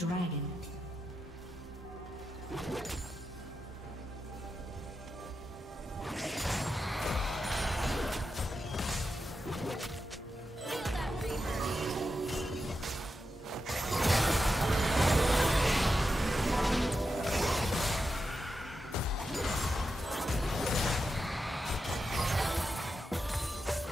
dragon.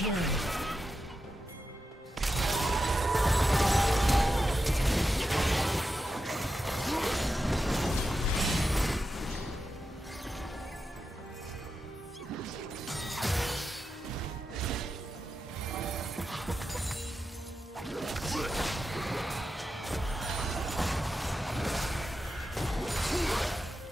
Double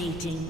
Dominating.